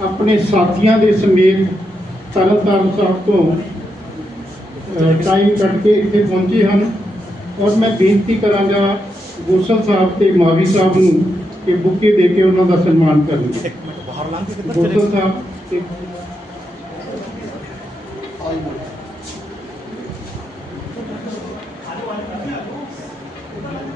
ਆਪਣੇ ਸਾਥੀਆਂ ਦੇ ਸਮੇਤ ਤਰਨਤਾਰਨ ਸਾਹਿਬ ਤੋਂ ਟਾਈਮ ਕੱਢ ਕੇ ਇੱਥੇ ਪਹੁੰਚੇ ਹਨ ਔਰ ਮੈਂ ਬੇਨਤੀ ਕਰਾਂਗਾ ਗੋਸਲ ਸਾਹਿਬ ਤੇ ਮਾਵੀ ਸਾਹਿਬ ਨੂੰ ਕਿ ਬੁੱਕੇ ਦੇ ਕੇ ਉਹਨਾਂ ਦਾ ਸਨਮਾਨ ਕਰਨ। ਇੱਕ ਮਿੰਟ ਬਾਹਰ ਲੰਘ ਕੇ ਕਿੱਧਰ ਚਲੇ ਗੋਸਲ ਸਾਹਿਬ ਤੇ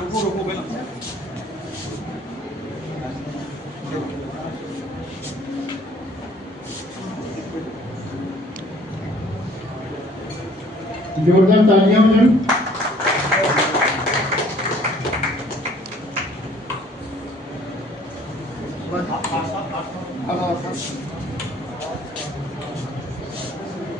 ਰੁਕੋ ਰੁਕੋ ਪਹਿਲਾਂ ਜ਼ੋਰਦਾਰ ਤਾਲੀਆਂ ਹੋ ਜਾਣ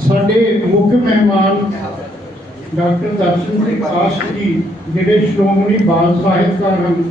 ਸਾਡੇ ਮੁੱਖ ਮਹਿਮਾਨ ਡਾਕਟਰ ਦਰਸ਼ਨ ਸਿੰਘ ਆਸ਼ ਜੀ ਜਿਹੜੇ ਸ਼੍ਰੋਮਣੀ ਬਾਲ ਸਾਹਿਤਕਾਰ ਹਨ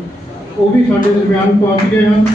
ਉਹ ਵੀ ਸਾਡੇ ਦਰਮਿਆਨ ਪਹੁੰਚ ਗਏ ਹਨ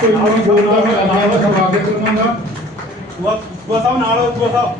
ਕੋਈ ਕੋਈ ਬੋਲਦਾ ਹੋਇਆ ਦਾ। ਸਵਾਗਤ ਬੁਆ ਸਾਹਿਬ ਨਾਲ ਸਾਹਿਬ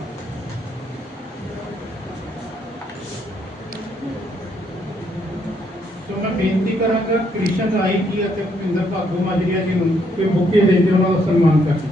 ਸੋ ਮੈਂ ਬੇਨਤੀ ਕਰਾਂਗਾ ਕ੍ਰਿਸ਼ਨ ਰਾਈ ਜੀ ਅਤੇ ਭੁਪਿੰਦਰ ਭਾਗੋ ਮਾਜਰੀਆ ਜੀ ਨੂੰ ਕੋਈ ਬੁੱਕੇ ਦੇ ਕੇ ਉਹਨਾਂ ਦਾ ਸਨਮਾਨ ਹਾਂਜੀ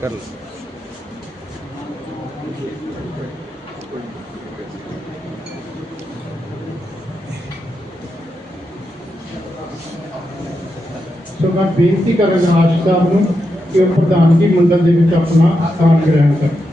ਕਰ ਲਓ ਸੋ ਮੈਂ ਬੇਨਤੀ ਕਰਾਂਗਾ ਆਸ਼ ਸਾਹਿਬ ਨੂੰ ਕਿ ਉਹ ਪ੍ਰਧਾਨਗੀ ਮੰਡਲ ਦੇ ਵਿੱਚ ਆਪਣਾ ਸਥਾਨ ਗ੍ਰਹਿਣ ਕਰਨ।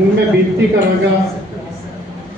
ਹੁਣ ਮੈਂ ਬੇਨਤੀ ਕਰਾਂਗਾ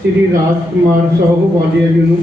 ਸ੍ਰੀ ਰਾਜ ਕੁਮਾਰ ਸਾਹੂ ਵਾਲੀਆ ਜੀ ਨੂੰ,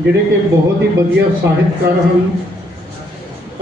ਜਿਹੜੇ ਕਿ ਬਹੁਤ ਹੀ ਵਧੀਆ ਸਾਹਿਤਕਾਰ ਹਨ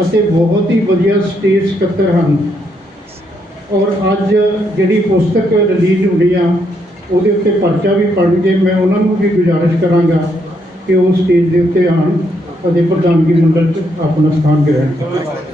ਅਤੇ ਬਹੁਤ ਹੀ ਵਧੀਆ ਸਟੇਜ ਸਕੱਤਰ ਹਨ। ਔਰ ਅੱਜ ਜਿਹੜੀ ਪੁਸਤਕ ਰਿਲੀਜ਼ ਹੋਣੀ ਆ, ਉਹਦੇ ਉੱਤੇ ਪਰਚਾ ਵੀ ਪੜ੍ਹਨਗੇ। ਮੈਂ ਉਹਨਾਂ ਨੂੰ ਵੀ ਗੁਜ਼ਾਰਿਸ਼ ਕਰਾਂਗਾ ਕਿ ਉਹ ਸਟੇਜ ਦੇ ਉੱਤੇ ਆਉਣ ਅਤੇ ਪ੍ਰਧਾਨਗੀ ਮੰਡਲ 'ਚ ਆਪਣਾ ਸਥਾਨ ਗ੍ਰਹਿਣ ਕਰਨ।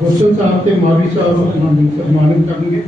ਗੋਸਲ ਸਾਹਿਬ ਤੇ ਮਾਵੀ ਸਾਹਿਬ ਉਹਨਾਂ ਨੂੰ ਸਨਮਾਨਿਤ ਕਰਨਗੇ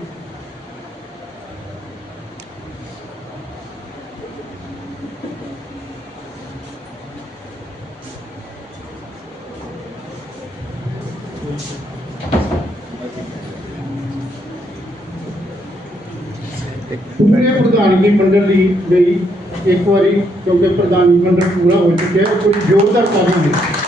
ਪੂਰੇ ਪ੍ਰਧਾਨਗੀ ਮੰਡਲ ਲਈ ਲਈ ਇੱਕ ਵਾਰੀ ਕਿਉਂਕਿ ਪ੍ਰਧਾਨਗੀ ਮੰਡਲ ਪੂਰਾ ਹੋ ਚੁੱਕਿਆ ਹੈ ਕੋਈ ਜ਼ੋਰਦਾਰ ਤਾਲੀਆਂ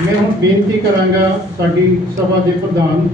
ਮੈਂ ਹੁਣ ਬੇਨਤੀ ਕਰਾਂਗਾ ਸਾਡੀ ਸਭਾ ਦੇ ਪ੍ਰਧਾਨ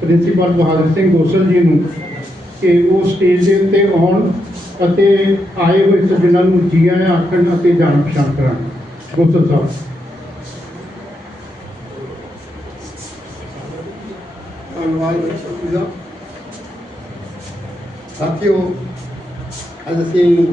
ਪ੍ਰਿੰਸੀਪਲ ਬਹਾਦਰ ਸਿੰਘ ਗੋਸਲ ਜੀ ਨੂੰ ਕਿ ਉਹ ਸਟੇਜ ਦੇ ਉੱਤੇ ਆਉਣ ਅਤੇ ਆਏ ਹੋਏ ਸੱਜਣਾਂ ਨੂੰ ਜੀਆਂ ਆਖਣ ਅਤੇ ਜਾਣ ਪਛਾਣ ਕਰਾਉਣ। ਗੋਸਲ ਸਾਹਿਬ। ਧੰਨਵਾਦ ਸਾਥੀਓ, ਅੱਜ ਅਸੀਂ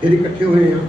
ਫਿਰ ਇਕੱਠੇ ਹੋਏ ਹਾਂ।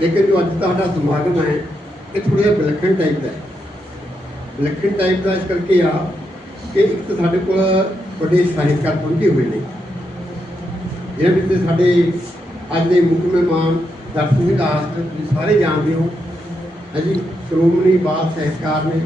ਲੇਕਿਨ ਜੋ ਅੱਜ ਤੁਹਾਡਾ ਸਮਾਗਮ ਹੈ ਇਹ ਥੋੜ੍ਹਾ ਜਿਹਾ ਵਿਲੱਖਣ ਟਾਈਪ ਦਾ ਹੈ। ਵਿਲੱਖਣ ਟਾਈਪ ਦਾ ਇਸ ਕਰਕੇ ਆ ਕਿ ਇੱਕ ਤਾਂ ਸਾਡੇ ਕੋਲ ਵੱਡੇ ਸਾਹਿਤਕਾਰ ਪਹੁੰਚੇ ਹੋਏ ਨੇ। ਜਿਹਨਾਂ ਵਿੱਚ ਸਾਡੇ ਅੱਜ ਦੇ ਮੁੱਖ ਮਹਿਮਾਨ ਦਰਸ਼ਨ ਸਿੰਘ ਤੁਸੀਂ ਸਾਰੇ ਜਾਣਦੇ ਹੋ। ਹੈ ਜੀ, ਸ਼੍ਰੋਮਣੀ ਬਾਲ ਸਾਹਿਤਕਾਰ ਨੇ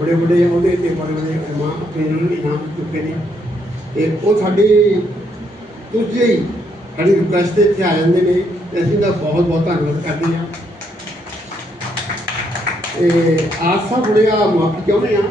ਬੜੇ ਬੜੇ ਉਹਦੇ ਤੇ ਬੜੇ ਬੜੇ ਇਮਾਮ ਆਪਣੇ ਉਹਨਾਂ ਨਾਮ ਚੁੱਕੇ ਨੇ। ਤੇ ਉਹ ਸਾਡੇ ਦੂਜੇ ਹੀ ਸਾਡੀ ਰਿਕੁਐਸਟ ਤੇ ਇੱਥੇ ਆ ਜਾਂਦੇ ਨੇ ਤੇ ਅਸੀਂ ਦਾ ਬਹੁਤ ਬਹੁਤ ਧੰਨਵਾਦ ਕਰਦੇ ਹਾਂ। ਤੇ ਆਸਾ ਬੜਿਆ ਮਾਫੀ ਚਾਹੁੰਦੇ ਹਾਂ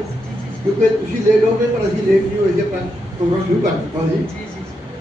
ਕਿਉਂਕਿ ਤੁਸੀਂ ਲੇਟ ਹੋ ਗਏ ਪਰ ਅਸੀਂ ਲੇਟ ਨਹੀਂ ਹੋਏ ਸੀ ਆਪਾਂ ਪ੍ਰੋਗਰਾਮ ਸ਼ੁਰੂ ਕਰ ਦਿੱਤਾ ਸੀ।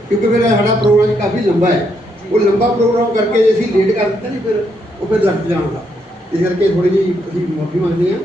ਕਿਉਂਕਿ ਫਿਰ ਸਾਡਾ ਪ੍ਰੋਗਰਾਮ ਕਾਫੀ ਲੰਬਾ ਹੈ। ਉਹ ਲੰਬਾ ਪ੍ਰੋਗਰਾਮ ਕਰਕੇ ਜੇ ਅਸੀਂ ਲੇਟ ਕਰ ਦਿੱਤਾ ਨਹੀਂ ਫਿਰ ਉਹ ਫਿਰ ਲੱਗ ਜਾਣਦਾ ਇਸ ਕਰਕੇ ਥੋੜੀ ਜਿਹੀ ਅਸੀਂ ਮਾਫੀ ਮੰਗਦੇ ਹਾਂ।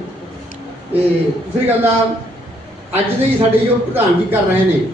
ਤੇ ਦੂਸਰੀ ਗੱਲ ਆ ਅੱਜ ਦੇ ਹੀ ਸਾਡੇ ਜੋ ਪ੍ਰਧਾਨਗੀ ਕਰ ਰਹੇ ਨੇ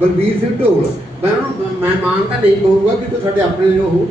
ਬਲਬੀਰ ਸਿੰਘ ਢੋਲ ਮੈਂ ਉਹਨੂੰ ਮ- ਮੈਂ ਮਾਨ ਤਾਂ ਨਹੀਂ ਕਹੂੰਗਾ ਕਿ ਸਾਡੇ ਆਪਣੇ ਨੇ ਉਹ।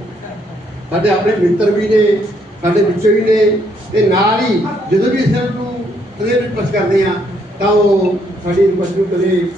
ਸਾਡੇ ਆਪਣੇ ਮਿੱਤਰ ਵੀ ਨੇ ਸਾਡੇ ਵਿੱਚੋਂ ਵੀ ਨੇ। ਤੇ ਨਾਲ ਹੀ ਜਦੋਂ ਵੀ ਅਸੀਂ ਨੂੰ ਕਦੇ ਰਿਕਵੈਸਟ ਕਰਦੇ ਆ ਤਾਂ ਉਹ ਸਾਡੀ ਰਿਕਵੈਸਟ ਨੂੰ ਕਦੇ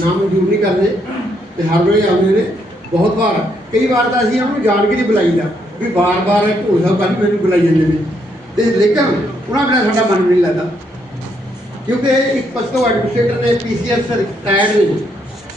ਨਾਮ ਮਨਜ਼ੂਰ ਨਹੀਂ ਕਰਦੇ ਤੇ ਹਰ ਵੇਲੇ ਆਉਂਦੇ ਨੇ। ਬਹੁਤ ਵਾਰ। ਕਈ ਵਾਰ ਤਾਂ ਅਸੀਂ ਉਹਨੂੰ ਜਾਣ ਕੇ ਨਹੀਂ ਬੁਲਾਈਦਾ ਵੀ ਵਾਰ-ਵਾਰ ਢੋਲ ਸਾਹਿਬ ਕੱਲ ਮੈਨੂੰ ਬੁਲਾਈ ਜਾਂਦੇ ਨੇ। ਤੇ ਲੇਕਿਨ ਉਹਨਾਂ ਬਿਨਾਂ ਸਾਡਾ ਮਨ ਨਹੀਂ ਲੱਗਦਾ। ਕਿਉਂਕਿ ਇੱਕ ਪਸਤੋ ਐਡਮਿਨਿਸਟ੍ਰੇਟਰ ਨੇ ਪੀਸੀਐਸ ਰਿਟਾਇਰਡ ਨੇ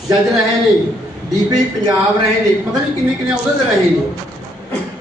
ਜੱਜ ਰਹੇ ਨੇ ਡੀਪੀ ਪੰਜਾਬ ਰਹੇ ਨੇ, ਪਤਾ ਨਹੀਂ ਕਿੰਨੇ ਕਿੰਨੇ ਅਹੁਦੇ ਤੇ ਰਹੇ ਨੇ।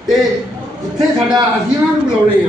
ਤੇ ਜਿੱਥੇ ਸਾਡਾ ਅਸੀਂ ਉਹਨਾਂ ਨੂੰ ਬੁਲਾਉਣੇ ਆ।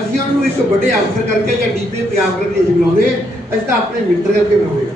ਅਸੀਂ ਉਹਨਾਂ ਨੂੰ ਇੱਕ ਵੱਡੇ ਅਫਸਰ ਕਰਕੇ ਜਾਂ ਡੀਪੀ ਪੰਜਾਬ ਕਰਕੇ ਨਹੀਂ ਬੁਲਾਉਂਦੇ ਅਸੀਂ ਤਾਂ ਆਪਣੇ ਮਿੱਤਰ ਕਰਕੇ ਬੁਲਾਉਂਦੇ ਆ।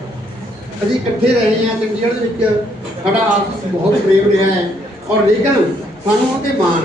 ਅਸੀਂ ਇਕੱਠੇ ਰਹੇ ਹਾਂ, ਚੰਡੀਗੜ੍ਹ ਦੇ ਵਿੱਚ ਸਾਡਾ ਆਪਸ ਬਹੁਤ ਪ੍ਰੇਮ ਰਿਹਾ ਹੈ। ਔਰ ਲੇਕਿਨ ਸਾਨੂੰ ਉਹਦੇ ਮਾਣ।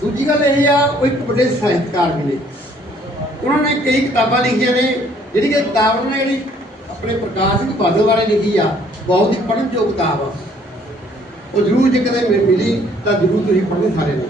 ਦੂਜੀ ਗੱਲ ਇਹ ਆ, ਉਹ ਇੱਕ ਵੱਡੇ ਸਾਹਿਤਕਾਰ ਵੀ ਨੇ ਉਹਨਾਂ ਨੇ ਕਈ ਕਿਤਾਬਾਂ ਲਿਖੀਆਂ ਨੇ, ਜਿਹੜੀ ਕਿ ਕਿਤਾਬ ਉਹਨਾਂ ਨੇ ਜਿਹੜੀ ਆਪਣੇ ਪ੍ਰਕਾਸ਼ ਸਿੰਘ ਬਾਦਲ ਬਾਰੇ ਲਿਖੀ ਆ, ਬਹੁਤ ਹੀ ਪੜ੍ਹਨ ਯੋਗ ਕਿਤਾਬ ਆ। ਉਹ ਜ਼ਰੂਰ ਜੇ ਕਦੇ ਮਿ- ਮਿਲੀ ਤਾਂ ਜ਼ਰੂਰ ਤੁਸੀਂ ਪੜ੍ਹਨੇ ਸਾਰੇ ਨੇ।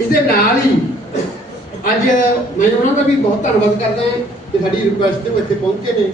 ਇਸ ਦੇ ਨਾਲ ਹੀ ਅੱਜ ਮੈਂ ਉਹਨਾਂ ਦਾ ਵੀ ਬਹੁਤ ਧੰਨਵਾਦ ਕਰਦਾ ਹਾਂ ਕਿ ਸਾਡੀ ਰਿਕੁਐਸਟ ਤੇ ਇੱਥੇ ਪਹੁੰਚੇ ਨੇ।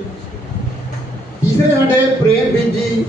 ਤੀਸਰੇ ਸਾਡੇ ਪ੍ਰੇਮ ਵੀਰ ਜੀ,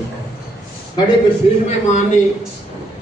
ਸਾਡੇ ਵਿਸ਼ੇਸ਼ ਮਹਿਮਾਨ ਨੇ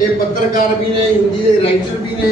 ਇਹ ਪੱਤਰਕਾਰ ਵੀ ਨੇ, ਹਿੰਦੀ ਦੇ ਰਾਈਟਰ ਵੀ ਨੇ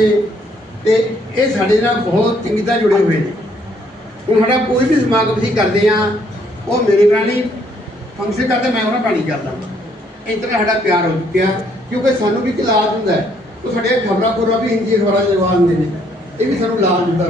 ਤੇ ਇਹ ਸਾਡੇ ਨਾਲ ਬਹੁਤ ਚੰਗੀ ਤਰ੍ਹਾਂ ਜੁੜੇ ਹੋਏ ਨੇ। ਹੁਣ ਸਾਡਾ ਕੋਈ ਵੀ ਸਮਾਗਮ ਅਸੀਂ ਕਰਦੇ ਆ ਉਹ ਮੇਰੇ ਨਾਲ ਨਹੀਂ ਫੰਕਸ਼ਨ ਕਰਦੇ, ਮੈਂ ਉਹਨਾਂ ਪਾਣੀ ਕਰਦਾ। ਇਸ ਤਰ੍ਹਾਂ ਸਾਡਾ ਪਿਆਰ ਹੋ ਚੁੱਕਿਆ, ਕਿਉਂਕਿ ਸਾਨੂੰ ਵੀ ਇੱਕ ਲਾਜ ਹੁੰਦਾ ਹੈ। ਉਹ ਸਾਡੇ ਖਬਰਾਂ ਖਬਰਾਂ ਵੀ ਹਿੰਦੀ ਅਖਬਾਰਾਂ 'ਚ ਲਵਾ ਦਿੰਦੇ ਨੇ। ਇਹ ਵੀ ਸਾਨੂੰ ਲਾਜ ਹੁੰਦਾ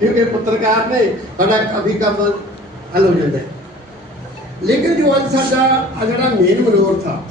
ਕਿਉਂਕਿ ਪੱਤਰਕਾਰ ਨੇ ਸਾਡਾ ਕਾਫੀ ਕੰਮ ਹੱਲ ਹੋ ਜਾਂਦਾ ਲੇਕਿਨ ਜੋ ਅੱਜ ਸਾਡਾ ਜਿਹੜਾ ਮੇਨ ਮਨੋਰਥ ਆ,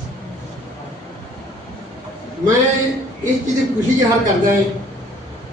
ਮੈਂ ਇਸ ਚੀਜ਼ ਦੀ ਖੁਸ਼ੀ ਜ਼ਾਹਰ ਕਰਦਾ ਹਾਂ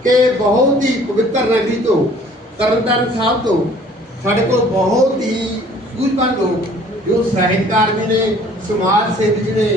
ਕਿ ਬਹੁਤ ਹੀ ਪਵਿੱਤਰ ਨਗਰੀ ਤੋਂ, ਤਰਨਤਾਰਨ ਸਾਹਿਬ ਤੋਂ ਸਾਡੇ ਕੋਲ ਬਹੁਤ ਹੀ ਸੂਝਵਾਨ ਲੋਕ, ਜੋ ਸਾਹਿਤਕਾਰ ਵੀ ਨੇ, ਸਮਾਜ ਸੇਵੀ ਨੇ,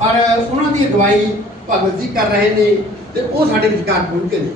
ਔਰ ਉਹਨਾਂ ਦੀ ਅਗਵਾਈ ਭਗਤ ਜੀ ਕਰ ਰਹੇ ਨੇ ਤੇ ਉਹ ਸਾਡੇ ਵਿਚਕਾਰ ਪਹੁੰਚੇ ਨੇ।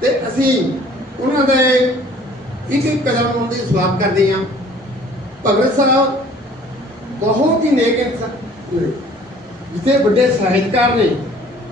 ਤੇ ਅਸੀਂ ਉਹਨਾਂ ਦੇ ਇੱਕ ਇੱਕ ਕਦਮ ਉਹਨਾਂ ਦੀ ਸਵਾਗਤ ਕਰਦੇ ਹਾਂ। ਭਗਤ ਸਾਹਿਬ, ਬਹੁਤ ਹੀ ਨੇਕ ਇਨਸਾਨ ਨੇ। ਜਿੱਥੇ ਵੱਡੇ ਸਾਹਿਤਕਾਰ ਨੇ,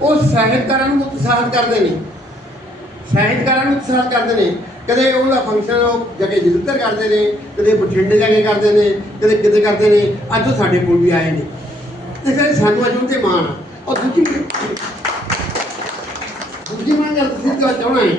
ਉਹ ਸਾਹਿਤਕਾਰਾਂ ਨੂੰ ਉਤਸ਼ਾਹਿਤ ਕਰਦੇ ਨੇ। ਸਾਹਿਤਕਾਰਾਂ ਨੂੰ ਉਤਸ਼ਾਹਿਤ ਕਰਦੇ ਨੇ। ਕਦੇ ਉਹਦਾ ਫੰਕਸ਼ਨ ਉਹ ਜਗੇ ਜਲੰਧਰ ਕਰਦੇ ਨੇ, ਕਦੇ ਬਠਿੰਡੇ ਜਾ ਕੇ ਕਰਦੇ ਨੇ, ਕਦੇ ਕਿਤੇ ਕਰਦੇ ਨੇ। ਅੱਜ ਉਹ ਸਾਡੇ ਕੋਲ ਵੀ ਆਏ ਨੇ। ਤੇ ਫਿਰ ਸਾਨੂੰ ਅੱਜ ਉਹਦੇ ਮਾਣ ਆ। ਔਰ ਦੂਜੀ ਦੂਜੀ ਮਾਂ ਗੱਲ ਤੁਸੀਂ ਤਾਂ ਚਾਹਣਾ ਹੈ।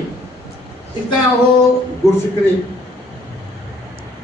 ਇੱਕ ਤਾਂ ਉਹ ਗੁਰਸਿੱਖ ਨੇ,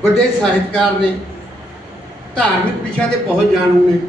ਵੱਡੇ ਸਾਹਿਤਕਾਰ ਨੇ, ਧਾਰਮਿਕ ਵਿਸ਼ਾ ਤੇ ਬਹੁਤ ਜਾਣੂ ਨੇ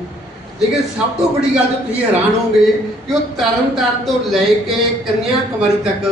ਲੇਕਿਨ ਸਭ ਤੋਂ ਵੱਡੀ ਗੱਲ ਤੁਸੀਂ ਹੈਰਾਨ ਹੋਗੇ ਕਿ ਉਹ ਤਰਨ ਤਾਰਨ ਤੋਂ ਲੈ ਕੇ ਕੰਨਿਆ ਕੁਮਾਰੀ ਤੱਕ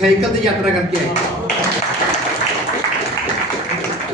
ਸਾਈਕਲ ਦੀ ਯਾਤਰਾ ਕਰਕੇ ਆਏ।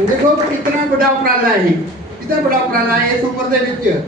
ਦੇਖੋ ਕਿੰਨਾ ਵੱਡਾ ਉਪਰਾਲਾ ਹੈ ਇਹ। ਕਿੰਨਾ ਵੱਡਾ ਉਪਰਾਲਾ ਹੈ ਇਸ ਉਮਰ ਦੇ ਵਿੱਚ।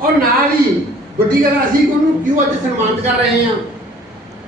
ਔਰ ਨਾਲ ਹੀ ਵੱਡੀ ਗੱਲ ਅਸੀਂ ਉਹਨੂੰ ਕਿਉਂ ਅੱਜ ਸਨਮਾਨਿਤ ਕਰ ਰਹੇ ਹਾਂ?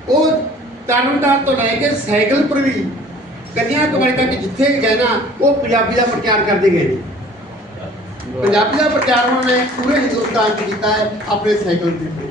ਉਹ ਤਰਨ ਤਾਰਨ ਤੋਂ ਲੈ ਕੇ ਸਾਈਕਲ ਪਰ ਵੀ ਕੰਨਿਆ ਕੁਮਾਰੀ ਤੱਕ ਜਿੱਥੇ ਗਏ ਨਾ, ਉਹ ਪੰਜਾਬੀ ਦਾ ਪ੍ਰਚਾਰ ਕਰਦੇ ਗਏ ਨੇ। ਪੰਜਾਬੀ ਦਾ ਪ੍ਰਚਾਰ ਉਹਨਾਂ ਨੇ ਪੂਰੇ ਹਿੰਦੁਸਤਾਨ 'ਚ ਕੀਤਾ ਹੈ, ਆਪਣੇ ਸਾਈਕਲ ਤੇ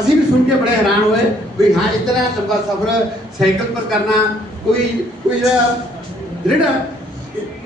ਅਸੀਂ ਵੀ ਸੁਣ ਕੇ ਬੜੇ ਹੈਰਾਨ ਹੋਏ ਵੀ ਹਾਂ ਇਤਨਾ ਲੰਬਾ ਸਫ਼ਰ ਸਾਈਕਲ ਪਰ ਕਰਨਾ ਕੋਈ ਕੋਈ ਜਿਹੜਾ ਜਿਹੜਾ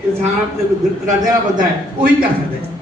ਇਨਸਾਨ ਰਾਜਾ ਦਾ ਬੰਦਾ ਹੈ, ਉਹੀ ਕਰ ਸਕਦਾ ਹੈ।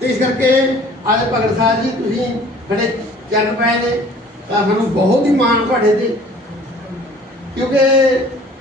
ਤੇ ਇਸ ਕਰਕੇ ਅੱਜ ਭਗਤ ਸਾਹਿਬ ਜੀ, ਤੁਸੀਂ ਸਾਡੇ ਚਰਨ ਪਏ ਨੇ ਤਾਂ ਸਾਨੂੰ ਬਹੁਤ ਹੀ ਮਾਣ ਤੁਹਾਡੇ ਤੇ। ਕਿਉਂਕਿ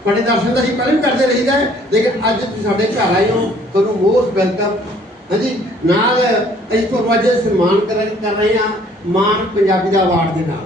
ਤੁਹਾਡੇ ਦਰਸ਼ਨ ਤਾਂ ਅਸੀਂ ਪਹਿਲਾਂ ਵੀ ਕਰਦੇ ਰਹੀਦਾ ਹੈ, ਲੇਕਿਨ ਅੱਜ ਤੁਸੀਂ ਸਾਡੇ ਘਰ ਆਏ ਹੋ, ਤੁਹਾਨੂੰ ਮੋਸਟ ਵੈਲਕਮ ਹਾਂਜੀ, ਨਾਲ ਅਸੀਂ ਤੁਹਾਨੂੰ ਅੱਜ ਸਨਮਾਨ ਕਰ ਕਰ ਰਹੇ ਹਾਂ ਮਾਨ ਪੰਜਾਬੀ ਦਾ ਅਵਾਰਡ ਦੇ ਨਾਲ।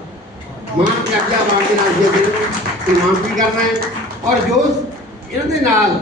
ਮਾਨ ਪੰਜਾਬੀ ਦਾ ਅਵਾਰਡ ਦੇ ਨਾਲ ਅਸੀਂ ਸਨਮਾਨ ਵੀ ਕਰਨਾ ਹੈ। ਔਰ ਜੋ ਇਹਨਾਂ ਦੇ ਨਾਲ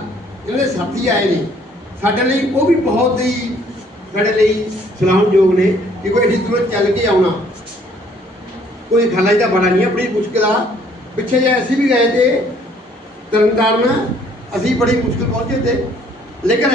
ਇਹਨਾਂ ਦੇ ਸਾਥੀ ਆਏ ਨੇ, ਸਾਡੇ ਲਈ ਉਹ ਵੀ ਬਹੁਤ ਹੀ ਸਾਡੇ ਲਈ ਸਲਾਮਯੋਗ ਨੇ ਕਿ ਕੋਈ ਏਡੀ ਦੂਰੋਂ ਚੱਲ ਕੇ ਆਉਣਾ। ਕੋਈ ਖਾਲਾ ਦਾ ਬੜਾ ਨਹੀਂ ਬੜੀ ਮੁਸ਼ਕਿਲ ਆ। ਪਿੱਛੇ ਜੇ ਅਸੀਂ ਵੀ ਗਏ ਤੇ ਤਰਨਤਾਰਨ ਅਸੀਂ ਬੜੀ ਮੁਸ਼ਕਿਲ ਪਹੁੰਚੇ ਤੇ। ਲੇਕਿਨ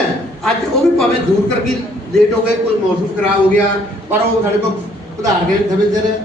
ਅੱਜ ਉਹ ਵੀ ਭਾਵੇਂ ਦੂਰ ਕਰਕੇ ਲੇਟ ਹੋ ਗਏ ਕੋਈ ਮੌਸਮ ਖਰਾਬ ਹੋ ਗਿਆ ਪਰ ਉਹ ਸਾਡੇ ਕੋਲ ਉਧਾਰ ਗਏ ਸਮੇਂ ਸਿਰ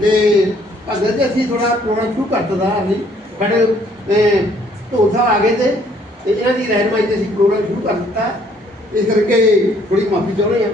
ਤੇ ਅਗਰ ਜੇ ਅਸੀਂ ਥੋੜਾ ਪ੍ਰੋਗਰਾਮ ਸ਼ੁਰੂ ਕਰ ਦਿੱਤਾ ਅਸੀਂ ਸਾਡੇ ਅਹ, ਢੋਲ ਸਾਹਿਬ ਆ ਗਏ ਤੇ ਤੇ ਇਹਨਾਂ ਦੀ ਰਹਿਨਮਾਈ ਤੇ ਅਸੀਂ ਪ੍ਰੋਗਰਾਮ ਸ਼ੁਰੂ ਕਰ ਦਿੱਤਾ। ਇਸ ਕਰਕੇ ਥੋੜੀ ਮਾਫੀ ਚਾਹੁੰਦੇ ਹਾਂ।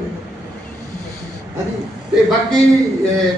ਹਾਂਜੀ। ਤੇ ਬਾਕੀ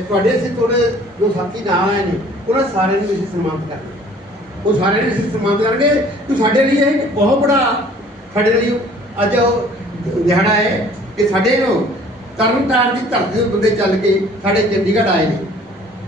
ਤੁਹਾਡੇ ਸੇ ਥੋੜੇ ਜੋ ਸਾਥੀ ਨਾਲ ਆਏ ਨੇ, ਉਹਨਾਂ ਸਾਰਿਆਂ ਨੂੰ ਅਸੀਂ ਸਨਮਾਨਿਤ ਕਰਨਾ ਉਹ ਸਾਰਿਆਂ ਨੂੰ ਅਸੀਂ ਸਨਮਾਨਿਤ ਕਰਨਗੇ। ਕਿ ਸਾਡੇ ਲਈ ਇਹ ਬਹੁਤ ਬੜਾ ਸਾਡੇ ਲਈ ਅੱਜ ਉਹ ਦਿਹਾੜਾ ਹੈ ਕਿ ਸਾਡੇ ਨੂੰ ਤਰਨਤਾਰਨ ਦੀ ਧਰਤੀ ਦੇ ਬੰਦੇ ਚੱਲ ਕੇ ਸਾਡੇ ਚੰਡੀਗੜ੍ਹ ਆਏ ਨੇ।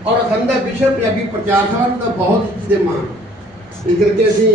ਔਰ ਸਾਨੂੰ ਦਾ ਵਿਸ਼ਵ ਪੰਜਾਬੀ ਪ੍ਰਚਾਰ ਸਭਾ ਨੂੰ ਤਾਂ ਬਹੁਤ ਇਸ ਦੇ ਮਾਣ। ਇਸ ਕਰਕੇ ਅਸੀਂ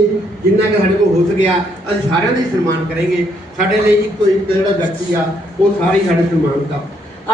ਜਿੰਨਾ ਕਿ ਸਾਡੇ ਕੋਲ ਹੋ ਸਕਿਆ, ਅਸੀਂ ਸਾਰਿਆਂ ਦਾ ਹੀ ਸਨਮਾਨ ਕਰਾਂਗੇ। ਸਾਡੇ ਲਈ ਇੱਕੋ ਇੱਕ ਜਿਹੜਾ ਵਿਅਕਤੀ ਆ, ਉਹ ਸਾਰੇ ਹੀ ਸਾਡੇ ਸਨਮਾਨ ਦਾ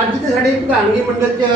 ਅੱਜ ਤੇ ਸਾਡੇ ਪ੍ਰਧਾਨਗੀ ਮੰਡਲ ਚ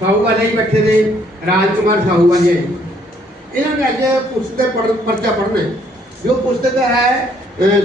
ਸਾਹੂ ਵਾਲੇ ਹੀ ਬੈਠੇ ਨੇ, ਰਾਜ ਕੁਮਾਰ ਸਾਹੂ ਵਾਲੇ ਜੀ। ਇਹਨਾਂ ਨੇ ਅੱਜ ਪੁਸਤਕ ਪੜ੍ਹਨ ਪਰਚਾ ਪੜ੍ਹਨਾ ਜੋ ਪੁਸਤਕ ਹੈ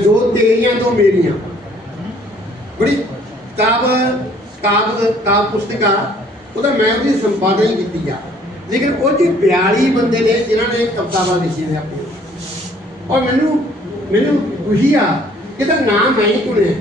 ਜੋ ਤੇਰੀਆਂ ਤੋਂ ਮੇਰੀਆਂ। ਬੜੀ ਕਿਤਾਬ ਕਾਬ ਕਾਬ ਪੁਸਤਕਾ ਉਹਦਾ ਮੈਂ ਉਹਦੀ ਸੰਪਾਦਨਾ ਕੀਤੀ ਆ। ਲੇਕਿਨ ਉਹ 'ਚ 42 ਬੰਦੇ ਨੇ ਜਿਨ੍ਹਾਂ ਨੇ ਕਵਿਤਾਵਾਂ ਲਿਖੀਆਂ ਨੇ ਆਪਣੀਆਂ। ਔਰ ਮੈਨੂੰ ਮੈਨੂੰ ਖੁਸ਼ੀ ਆ ਕਿ ਇਹਦਾ ਨਾਮ ਮੈਂ ਹੀ ਚੁਣਿਆ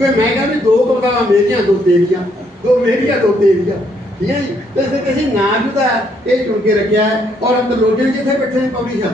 ਕਿ ਮੈਂ ਕਹਿੰਦਾ ਵੀ ਦੋ ਕਵਿਤਾਵਾਂ ਮੇਰੀਆਂ, ਦੋ ਤੇਰੀਆਂ, ਦੋ ਮੇਰੀਆਂ, ਦੋ ਤੇਰੀਆਂ। ਠੀਕ ਹੈ ਜੀ? ਤੇ ਫਿਰ ਕਿਸੇ ਨਾਮ ਦਾ ਇਹ ਚੁਣ ਕੇ ਰੱਖਿਆ ਹੈ, ਔਰ ਅੰਦਰ ਲੋਜਨ ਜਿੱਥੇ ਬੈਠੇ ਨੇ ਪਬਲਿਸ਼ਰ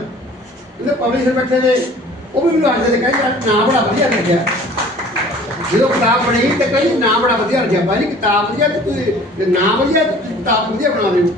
ਜਿਹੜੇ ਪਬਲਿਸ਼ਰ ਬੈਠੇ ਨੇ, ਉਹ ਵੀ ਮੈਨੂੰ ਅੱਜ ਦੇ ਕਹਿੰਦੇ ਯਾਰ ਬੜਾ ਵਧੀਆ ਲੱਗਿਆ ਜਦੋਂ ਕਿਤਾਬ ਬਣੀ, ਤੇ ਕਈ ਨਾਮ ਬੜਾ ਵਧੀਆ ਰੱਖਿਆ। ਭਾਈ ਕਿਤਾਬ ਵਧੀਆ ਤੇ ਤੁਸੀਂ ਨਾਮ ਵਧੀਆ, ਤੇ ਕਿਤਾਬ ਵਧੀਆ ਬਣਾ ਰਹੇ ਹੋ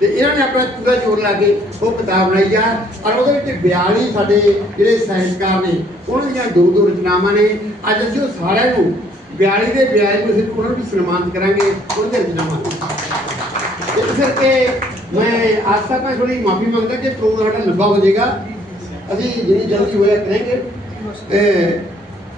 ਤੇ ਇਹਨਾਂ ਨੇ ਆਪਣਾ ਪੂਰਾ ਜ਼ੋਰ ਲਾ ਕੇ ਉਹ ਕਿਤਾਬ ਬਣਾਈ ਆ ਔਰ ਉਹਦੇ ਵਿੱਚ 42 ਸਾਡੇ ਜਿਹੜੇ ਸਾਇੰਸਕਾਰ ਨੇ, ਉਹਨਾਂ ਦੀਆਂ ਦੋ ਦੋ ਰਚਨਾਵਾਂ ਨੇ। ਅੱਜ ਅਸੀਂ ਉਹ ਸਾਰਿਆਂ ਨੂੰ 42 ਦੇ 42 ਨੂੰ ਅਸੀਂ ਉਹਨਾਂ ਨੂੰ ਸਨਮਾਨਿਤ ਕਰਾਂਗੇ, ਉਹਨਾਂ ਦੇ ਰਚਨਾਵਾਂ ਨੂੰ। ਇਸ ਕਰਕੇ ਮੈਂ ਅੱਜ ਤੱਕ ਮੈਂ ਥੋੜੀ ਮਾਫੀ ਮੰਗਦਾ ਕਿ ਪ੍ਰੋਗਰਾਮ ਸਾਡਾ ਲੰਬਾ ਹੋ ਜਾਏਗਾ। ਅਸੀਂ ਜਿੰਨੀ ਜਲਦੀ ਹੋਇਆ ਕਰਾਂਗੇ। ਤੇ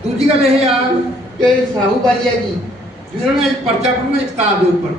ਦੂਜੀ ਗੱਲ ਇਹ ਆ ਕਿ ਸਾਹੂਬਾਲੀਆ ਜੀ ਜਿਨ੍ਹਾਂ ਨੇ ਪਰਚਾ ਪੜ੍ਹਨਾ ਇਸ ਕਿਤਾਬ ਦੇ ਉੱਪਰ।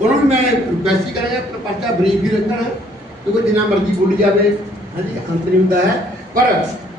ਉਹਨਾਂ ਨੂੰ ਮੈਂ ਰਿਕੁਐਸਟ ਹੀ ਕਰਾਂਗਾ ਕਿ ਪਰਚਾ ਬਰੀਫ ਹੀ ਰੱਖਣ, ਕਿਉਂਕਿ ਜਿੰਨਾ ਮਰਜ਼ੀ ਬੋਲੀ ਜਾਵੇ, ਹਾਂਜੀ, ਅੰਤ ਨਹੀਂ ਹੁੰਦਾ ਹੈ। ਪਰ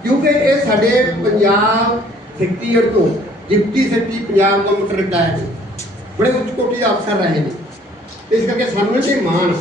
ਕਿਉਂਕਿ ਇਹ ਸਾਡੇ ਪੰਜਾਬ ਸੈਕਟਰੀਏਟ ਤੋਂ, deputy secretary Punjab government retire ਨੇ ਬੜੇ ਉੱਚ ਕੋਟੀ ਦੇ ਅਫਸਰ ਰਹੇ ਨੇ। ਇਸ ਕਰਕੇ ਸਾਨੂੰ ਇਹ ਮਾਣ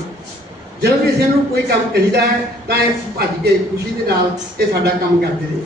ਜਦੋਂ ਵੀ ਕਿਸੇ ਨੂੰ ਕੋਈ ਕੰਮ ਕਹੀਦਾ ਹੈ, ਤਾਂ ਇਹ ਭੱਜ ਕੇ ਖੁਸ਼ੀ ਦੇ ਨਾਲ ਇਹ ਸਾਡਾ ਕੰਮ ਕਰਦੇ ਨੇ।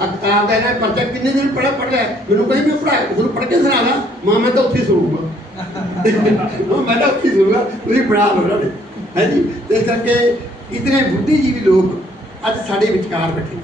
ਆ ਕਿਤਾਬ ਦਾ ਇਹਨਾਂ ਨੇ ਪਰਚਾ ਕਿੰਨੇ ਦਿਨ ਪੜ੍ਹਿਆ ਪੜ੍ਹ ਲਿਆ ਮੈਨੂੰ ਕਹਿੰਦੀ ਮੈਂ ਪੜ੍ਹਾ ਹੁਣ ਪੜ੍ਹ ਕੇ ਸੁਣਾ ਲਾ ਮਾਂ, ਮੈਂ ਤਾਂ ਉੱਥੇ ਸੁਣੂਗਾ। ਉਹ ਮੈਂ ਤਾਂ ਉੱਥੇ ਤੁਸੀਂ ਬਣਾ ਲਓ ਨਾ। ਹੈ ਜੀ? ਤੇ ਇਸ ਕਰਕੇ ਇਤਨੇ ਬੁੱਧੀਜੀਵੀ ਲੋਕ ਅੱਜ ਸਾਡੇ ਵਿਚਕਾਰ ਬੈਠੇ। ਨੇ।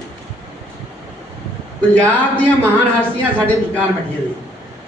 ਪੰਜਾਬ ਦੀਆਂ ਮਹਾਨ ਹਸਤੀਆਂ ਸਾਡੇ ਵਿਚਕਾਰ ਬੈਠੀਆਂ ਨੇ।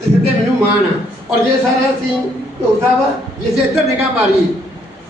ਤੇ ਸਿੱਧੇ ਮੈਨੂੰ ਮਾਣ ਆ। ਔਰ ਜੇ ਸਾਰਾ ਅਸੀਂ ਢੋ ਸਾਹਿਬ, ਜੇ ਇੱਧਰ ਨਿਗਾਹ ਮਾਰੀ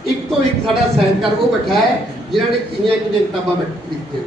ਇੱਕ ਤੋਂ ਇੱਕ ਸਾਡਾ ਸਾਹਿਤਕਾਰ ਉਹ ਬੈਠਾ ਹੈ, ਜਿਨ੍ਹਾਂ ਨੇ ਕਿੰਨੀਆਂ ਕਿੰਨੀਆਂ ਕਿਤਾਬਾਂ ਬੈਠ ਲਿਖੀਆਂ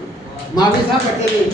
ਮਾਲੀ ਸਾਹਿਬ ਬੈਠੇ ਨੇ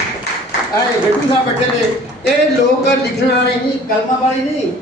ਇਹ ਗੱਡੂ ਸਾਹਿਬ ਬੈਠੇ ਨੇ। ਇਹ ਲੋਕ ਲਿਖਣ ਵਾਲੇ ਨਹੀਂ, ਕਲਮਾਂ ਵਾਲੇ ਨਹੀਂ।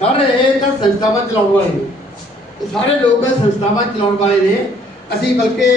ਸਾਰੇ ਇਹ ਤਾਂ ਸੰਸਥਾਵਾਂ ਚਲਾਉਣ ਵਾਲੇ ਨੇ। ਸਾਰੇ ਲੋਕ ਸੰਸਥਾਵਾਂ ਚਲਾਉਣ ਵਾਲੇ ਨੇ। ਅਸੀਂ ਬਲਕਿ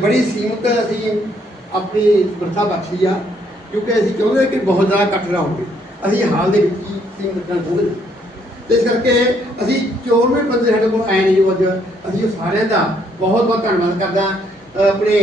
ਬੜੀ ਸੀਮਤ ਅਸੀਂ ਆਪਣੀ ਸਮਰੱਥਾ ਬਖਸ਼ੀ ਆ ਕਿਉਂਕਿ ਅਸੀਂ ਚਾਹੁੰਦੇ ਕਿ ਬਹੁਤ ਜ਼ਿਆਦਾ ਇਕੱਠ ਨਾ ਹੋਵੇ। ਅਸੀਂ ਹਾਲ ਦੇ ਵਿੱਚ ਹੀ ਸੀਮਤ ਨਾਲ ਚਾਹੁੰਦੇ ਹਾਂ। ਤੇ ਇਸ ਕਰਕੇ ਅਸੀਂ 94 ਬੰਦੇ ਸਾਡੇ ਕੋਲ ਆਏ ਨੇ ਜੋ ਅੱਜ। ਅਸੀਂ ਉਹ ਸਾਰਿਆਂ ਦਾ ਬਹੁਤ ਬਹੁਤ ਧੰਨਵਾਦ ਕਰਦਾ ਅਹ, ਆਪਣੇ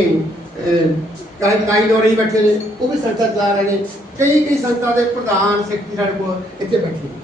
ਕਾਈ ਕਾਈ ਲੋਰੀ ਬੈਠੇ ਨੇ ਉਹ ਵੀ ਸੰਸਥਾ ਚਲਾ ਰਹੇ ਨੇ। ਕਈ ਕਈ ਸੰਸਥਾ ਦੇ ਪ੍ਰਧਾਨ ਸੈਕਟਰੀ ਸਾਡੇ ਕੋਲ ਇੱਥੇ ਬੈਠੇ ਨੇ।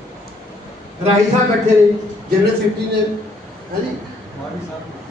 ਰਾਈ ਸਾਹਿਬ ਬੈਠੇ ਨੇ ਜਨਰਲ ਸੈਕਟਰੀ ਨੇ ਹਾਂਜੀ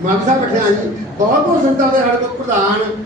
ਮਾਨ ਸਾਹਿਬ। ਬੈਠੇ ਆ ਜੀ। ਬਹੁਤ ਬਹੁਤ ਸੰਸਥਾ ਦੇ ਸਾਡੇ ਕੋਲ ਪ੍ਰਧਾਨ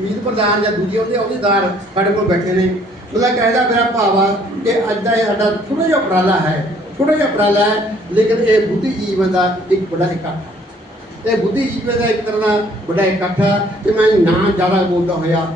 ਮੀਤ ਪ੍ਰਧਾਨ ਜਾਂ ਦੂਜੇ ਉਹਦੇ ਅਹੁਦੇਦਾਰ ਸਾਡੇ ਕੋਲ ਬੈਠੇ ਨੇ। ਉਹਦਾ ਕਹਿਦਾ ਮੇਰਾ ਭਾਵ ਕਿ ਅੱਜ ਦਾ ਇਹ ਸਾਡਾ ਥੋੜਾ ਜਿਹਾ ਉਪਰਾਲਾ ਹੈ ਥੋੜਾ ਜਿਹਾ ਉਪਰਾਲਾ ਹੈ ਲੇਕਿਨ ਇਹ ਬੁੱਧੀ ਜੀਵਨ ਦਾ ਇੱਕ ਬੜਾ ਇਕੱਠ ਇਹ ਬੁੱਧੀ ਜੀਵਨ ਦਾ ਇੱਕ ਤਰ੍ਹਾਂ ਦਾ ਬੜਾ ਇਕੱਠ ਹੈ ਤੇ ਮੈਂ ਨਾ ਜ਼ਿਆਦਾ ਬੋਲਦਾ ਹੋਇਆ।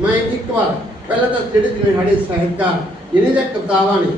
ਮੈਂ ਇੱਕ ਵਾਰ ਪਹਿਲਾਂ ਤਾਂ ਜਿਹੜੇ ਜਿਹੜੇ ਸਾਡੇ ਸਾਹਿਤਕਾਰ ਜਿਹਨੇ ਦੀਆਂ ਕਿਤਾਬਾਂ ਨੇ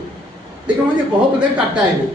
ਲੇਕਿਨ ਉਹ ਜੇ ਬਹੁਤ ਬੰਦੇ ਘੱਟ ਆਏ ਨੇ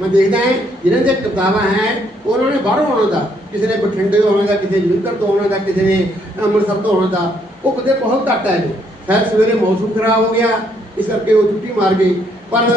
ਮੈਂ ਦੇਖਦਾ ਹਾਂ ਜਿਹਨਾਂ ਦੀਆਂ ਕਿਤਾਬਾਂ ਹੈ, ਉਹਨਾਂ ਨੇ ਬਾਹਰੋਂ ਆਉਣਾ ਦਾ, ਕਿਸੇ ਨੇ ਬਠਿੰਡੇ ਤੋਂ ਆਉਣਾ ਦਾ, ਕਿਸੇ ਜਲੰਧਰ ਤੋਂ ਆਉਣਾ ਦਾ, ਕਿਸੇ ਨੇ ਅੰਮ੍ਰਿਤਸਰ ਤੋਂ ਆਉਣਾ ਦਾ, ਉਹ ਬੰਦੇ ਬਹੁਤ ਘੱਟ ਆਏ ਨੇ ਖੈਰ, ਸਵੇਰੇ ਮੌਸਮ ਖਰਾਬ ਹੋ ਗਿਆ, ਇਸ ਕਰਕੇ ਉਹ ਛੁੱਟੀ ਮਾਰ ਗਏ। ਪਰ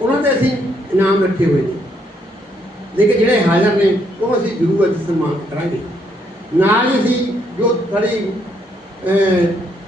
ਉਹਨਾਂ ਦੇ ਅਸੀਂ ਇਨਾਮ ਰੱਖੇ ਹੋਏ ਨੇ। ਲੇਕਿਨ ਜਿਹੜੇ ਹਾਜ਼ਰ ਨੇ, ਉਹ ਅਸੀਂ ਜ਼ਰੂਰ ਅੱਜ ਸਨਮਾਨਿਤ ਕਰਾਂਗੇ। ਨਾਲ ਹੀ ਅਸੀਂ ਜੋ ਸਾਡੀ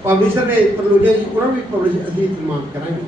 ਪਬਲਿਸ਼ਰ ਨੇ, ਪ੍ਰਲੋਜਨ ਉਹਨਾਂ ਨੂੰ ਵੀ ਪਬਲਿਸ਼ ਅਸੀਂ ਸਨਮਾਨਿਤ ਕਰਾਂਗੇ।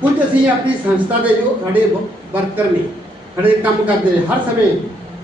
ਕੁਝ ਅਸੀਂ ਆਪਣੀ ਸੰਸਥਾ ਦੇ ਜੋ ਸਾਡੇ ਵਰਕਰ ਨੇ, ਸਾਡੇ ਕੰਮ ਕਰਦੇ ਨੇ, ਹਰ ਸਮੇਂ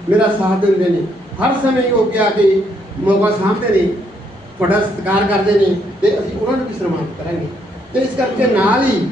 ਮੇਰਾ ਸਾਥ ਦਿੰਦੇ ਨੇ, ਹਰ ਸਮੇਂ ਉਹ ਕਿ ਆ ਕੇ ਮੌਕਾ ਸਾਂਭਦੇ ਨੇ ਬੜਾ ਸਤਿਕਾਰ ਕਰਦੇ ਨੇ ਤੇ ਅਸੀਂ ਉਹਨਾਂ ਨੂੰ ਵੀ ਸਨਮਾਨਿਤ ਕਰਾਂਗੇ। ਤੇ ਇਸ ਕਰਕੇ ਨਾਲ ਹੀ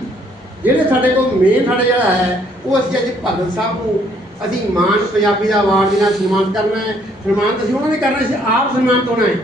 ਜਿਹੜੇ ਸਾਡੇ ਕੋਲ ਮੇਨ ਸਾਡਾ ਜਿਹੜਾ ਹੈ, ਉਹ ਅਸੀਂ ਅੱਜ ਭਗਤ ਸਾਹਿਬ ਨੂੰ ਅਸੀਂ ਮਾਨ ਪੰਜਾਬੀ ਦਾ ਅਵਾਰਡ ਦੇ ਨਾਲ ਸਨਮਾਨਿਤ ਕਰਨਾ ਹੈ, ਸਨਮਾਨਿਤ ਅਸੀਂ ਉਹਨਾਂ ਨੇ ਕਰਨਾ ਅਸੀਂ ਆਪ ਸਨਮਾਨਿਤ ਹੋਣਾ ਹੈ।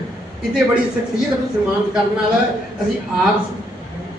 ਕਿਤੇ ਬੜੀ ਸ਼ਖਸੀਅਤ ਨੂੰ ਸਨਮਾਨਿਤ ਕਰਨ ਨਾਲ ਅਸੀਂ ਆਪ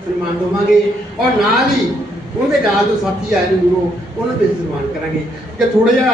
ਸਨਮਾਨ ਦੇਵਾਂਗੇ ਔਰ ਨਾਲ ਹੀ ਉਹਦੇ ਨਾਲ ਜੋ ਸਾਥੀ ਆਏ ਨੇ ਗੁਰੂ ਉਹਨਾਂ ਦੇ ਸਨਮਾਨ ਕਰਾਂਗੇ। ਕਿ ਥੋੜਾ ਜਿਹਾ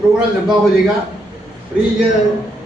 ਪ੍ਰੋਗਰਾਮ ਲੰਬਾ ਹੋ ਜਾਏਗਾ। ਪਲੀਜ਼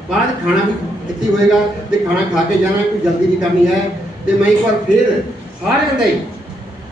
ਬਾਅਦ ਖਾਣਾ ਵੀ ਇੱਥੇ ਹੋਏਗਾ ਤੇ ਖਾਣਾ ਖਾ ਕੇ ਜਾਣਾ, ਕੋਈ ਜਲਦੀ ਨਹੀਂ ਕਰਨੀ ਹੈ। ਤੇ ਮੈਂ ਇੱਕ ਵਾਰ ਫਿਰ ਸਾਰਿਆਂ ਦਾ ਹੀ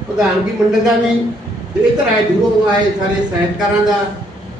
ਪ੍ਰਧਾਨਗੀ ਮੰਡਲ ਦਾ ਵੀ ਤੇ ਇੱਧਰ ਆਏ, ਦੂਰੋਂ ਆਏ ਸਾਰੇ ਸਾਹਿਤਕਾਰਾਂ ਦਾ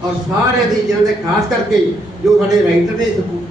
ਔਰ ਸਾਰਿਆਂ ਦੀ ਜਿਹਨਾਂ ਦੇ, ਖਾਸ ਕਰਕੇ ਜੋ ਸਾਡੇ ਰਾਈਟਰ ਨੇ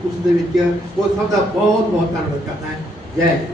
ਉਸ ਦੇ ਵਿੱਚ, ਉਹ ਸਭ ਦਾ ਬਹੁਤ ਬਹੁਤ ਧੰਨਵਾਦ ਕਰਦਾ ਹੈ। ਜੈ ਹਿੰਦ।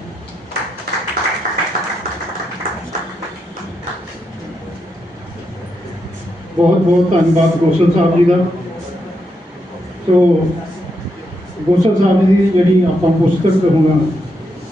ਬਹੁਤ ਬਹੁਤ ਧੰਨਵਾਦ ਗੋਸਲ ਸਾਹਿਬ ਜੀ ਦਾ। ਸੋ ਗੋਸਲ ਸਾਹਿਬ ਜੀ ਦੀ ਜਿਹੜੀ ਆਪਾਂ ਪੁਸਤਕ ਹੁਣ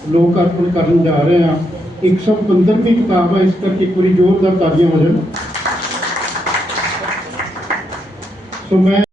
ਲੋਕ ਅਰਪਣ ਕਰਨ ਜਾ ਰਹੇ ਹਾਂ 115ਵੀਂ ਕਿਤਾਬ ਹੈ, ਇਸ ਕਰਕੇ ਇੱਕ ਵਾਰੀ ਜ਼ੋਰਦਾਰ ਤਾਲੀਆਂ ਹੋ ਜਾਣ। ਸੋ ਮੈਂ